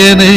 പ്രിയനെ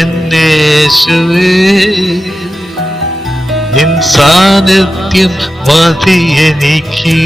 എന്നേശുവേ നിൻ സാന്നിധ്യം മതി എനിക്ക്.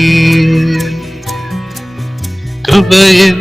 കൃപയൻ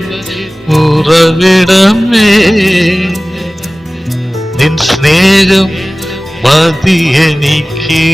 ഉറവിടമേ. നിൻ സ്നേഹം മതി എനിക്ക്.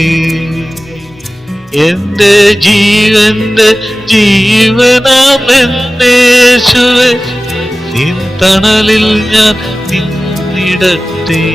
എന്റെ ജീവന്റെ ജീവനാമെന്നേശുവേ നിൻ തണലിൽ ഞാൻ നിന്നിടട്ടെ.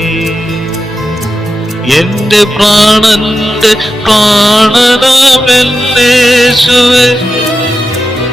എന്റെ പ്രാണന്റെ പ്രാണനാമല്ലേശുവെ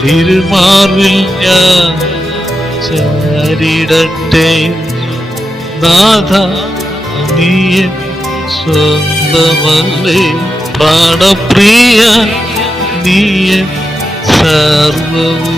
തിരുമാർവിൽ ഞാൻ ചാരിടട്ടെ. നാഥ നീ എൻ സ്വന്തമല്ലേ. പ്രാണപ്രിയ നീ സർവവും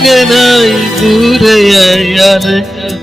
ഏകനായി ദൂരയായാണ്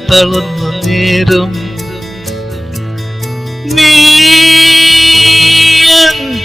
തളർന്നു നേരം. നീ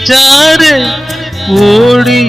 ചാരെ ഓടി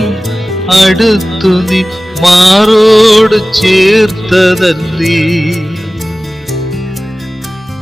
അടുത്തു നീ മാറോട് ചേർത്തതല്ലേ?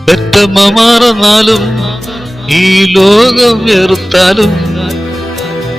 പെറ്റമ്മ മാറന്നാലും ഈ ലോകം വെറുത്താലും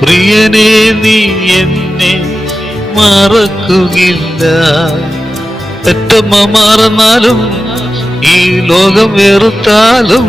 പ്രിയനെ നീ എന്നെ മറക്കുകയില്ല പെറ്റമ്മ മാറന്നാലും ഈ ലോകം വെറുത്താലും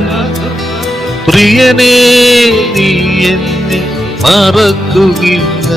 പ്രിയനെ നീ എന്നെ മറക്കുകില്ല.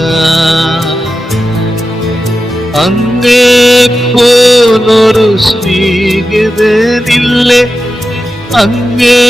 അങ്ങേ പോലൊരു സ്നേഹിതനില്ലേ? അങ്ങേ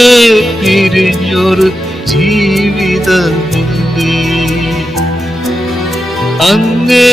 പിരിഞ്ഞൊരു ജീവിതമില്ലേ? അങ്ങേ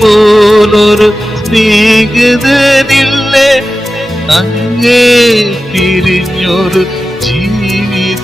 പോലൊരു സ്നേഹിതനില്ലേ? അങ്ങേ പിരിഞ്ഞൊരു ജീവിതമില്ലേ?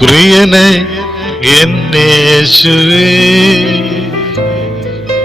പ്രിയനെ എന്നേശുവേ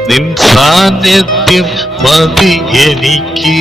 നിൻ സാന്നിധ്യം മതി എനിക്ക്.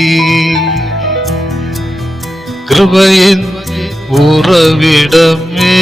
കൃപയിൻ ഉറവിടമേ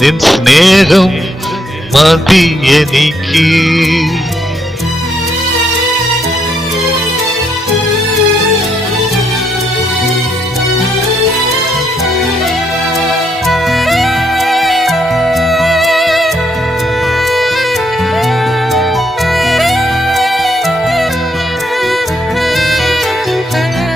നിൻ സ്നേഹം മതി എനിക്ക്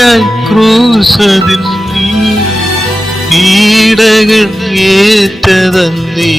ഏഴയ്ക്കായി ക്രൂശതിൽ നീ പീഡകൾ ഏറ്റതന്നീ.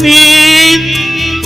നീ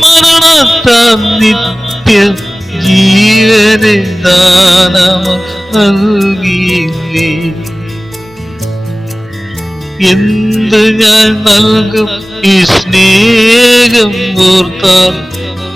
മരണത്താം നിത്യ ജീവനെ ദാനമ നൽകിയില്ലേ എന്ത് ഞാൻ നൽകും ഈ സ്നേഹം ഓർത്താൽ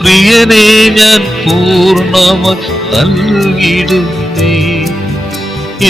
പ്രിയനെ ഞാൻ പൂർണമായി നൽകിയിടുന്നേ.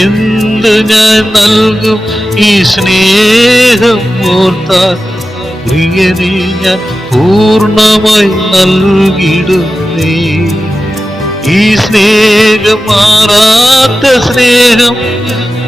എന്ത് ഞാൻ നൽകും ഈ സ്നേഹം ഓർത്താൽ പ്രിയനെ ഞാൻ പൂർണമായി നൽകിയിടുന്നേ. ഈ സ്നേഹം മാറാത്ത സ്നേഹം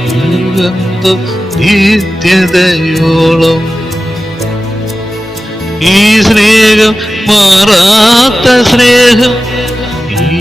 ദുർഗന്ധം നിത്യതയോളം ഈ സ്നേഹം മാറാത്ത സ്നേഹം ഈ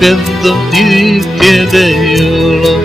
ബന്ധം നിത്യതയോളം.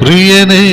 പ്രിയനെ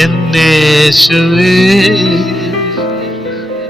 എന്നേശുവേ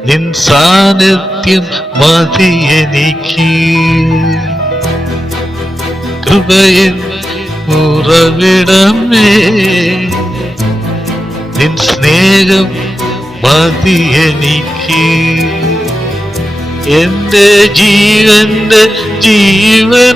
നിൻ സാന്നിധ്യം മതി എനിക്ക്. കൃപയിൽ ഉറവിടമേ. നിൻ സ്നേഹം മതി എനിക്ക്. എന്റെ ജീവന്റെ ജീവനാമെന്നേശുവെ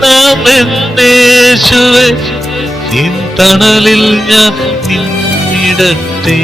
നിൻ തണലിൽ ഞാൻ നിന്നിടട്ടെ.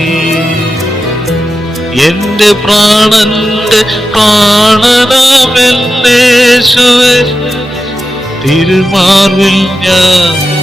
എന്റെ പ്രാണന്റെ പ്രാണനാമെന്നേശുവെ. തിരുമാർവിൽ ഞാൻ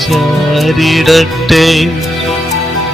ചാരിടട്ടെ.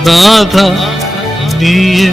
നാഥ നീ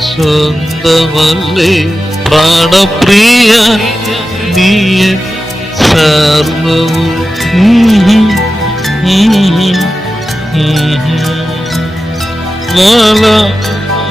സ്വന്തമല്ലേ. പ്രാണപ്രിയ നീ സർവവും.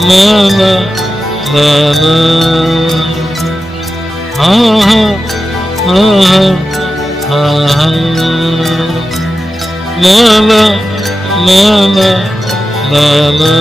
la la la la ha ha ha ha ha ha la la la la la la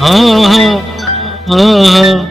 ha ha ha ha